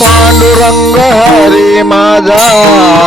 पांडुरंग हरी माझा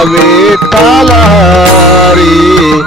विठ्ठल हरी.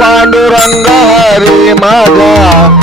पांडुरंग हरी माझा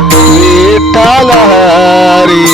विठ्ठल हरी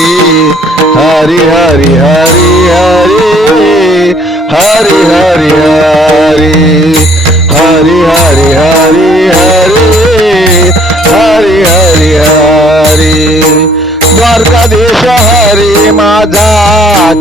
हरी हरी हरी. हरी हरी हरी.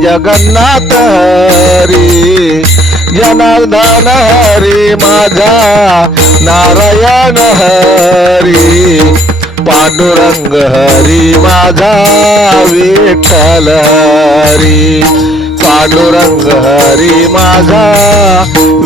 जगन्नाथ हरी जनार्दन हरी माझा नारायण हरी पांडुरंग हरी माझा विठ्ठल हरी पांडुरंग हरी माझा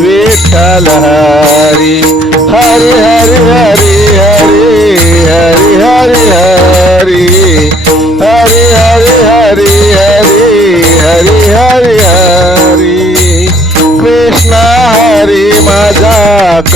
विठ्ठल हरी हरी हरी हरी हरी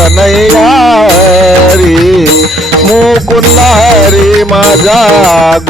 कन्हैया हरी हरी माझा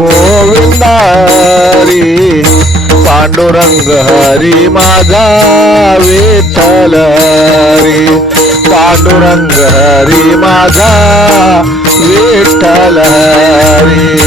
गोविंदरी पांडुरंग हरी माझा विठ्ठल हरी पांडुरंग हरी माझा विठ्ठल हरी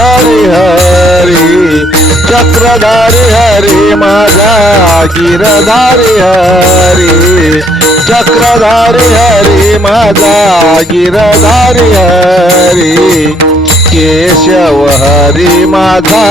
हरी हरी, चक्रधारी हरी, माझा गिरधारी हरी। चक्रधारी हरी, माझा गिरधारी हरी। केशव हरी, माझा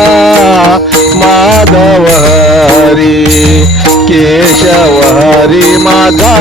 माधव हरी। केशव हरी, माझा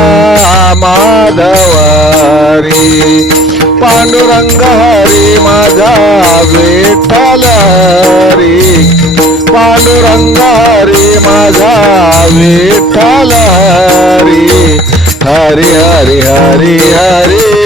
माधव हरी। पांडुरंग हरी माझा विठ्ठल हरी पांडुरंग हरी माझा विठ्ठल हरी हरी हरी हरी हरी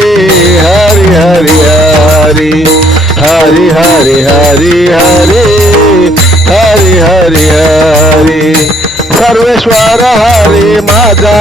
हरी हरी हरी हरी हरी हरी हरी हरी हरी हरी सर्वेश्वर हरी माझा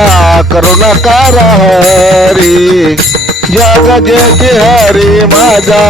करुणाकार हरी जग जेते हरी माझा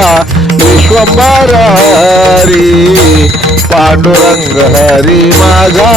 विश्वंभर हरी पांडुरंग हरी माझा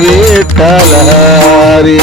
विठ्ठल हरी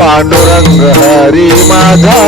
पांडुरंग हरी माझा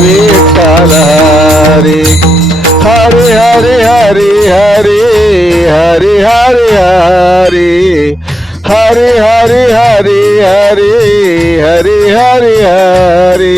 विठ्ठल हरी हरी हरी हरी हरी हरी हरी हरी हरी हरी हरी हरी हरी हरी हरी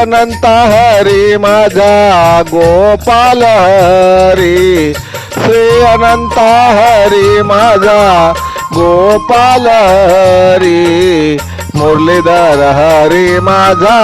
अनंत हरी माझा गोपाल हरी। श्री अनंत हरी माझा गोपाल हरी। मुरलीधर हरी माझा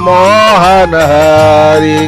मोहन हरी।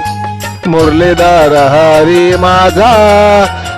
मुरलीधर हरी माझा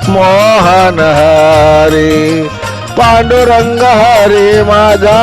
मोहन हरी। पांडुरंग हरी माझा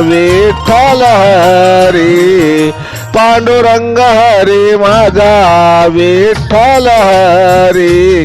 विठ्ठल हरी। पांडुरंग हरी माझा विठ्ठल हरी।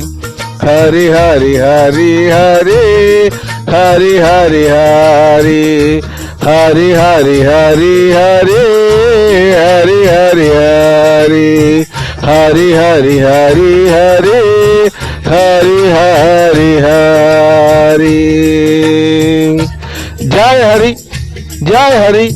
हरी हरी हरी हरी। हरी हरी हरी। हरी हरी हरी हरी। हरी हरी हरी। हरी हरी हरी हरी। हरी हरी हरी। जय हरी जय हरी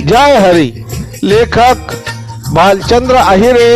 जय हरी। लेखक भालचंद्र आहिरे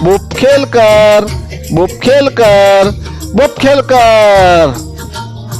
बुपखेलकर बुपखेलकर बुपखेलकर।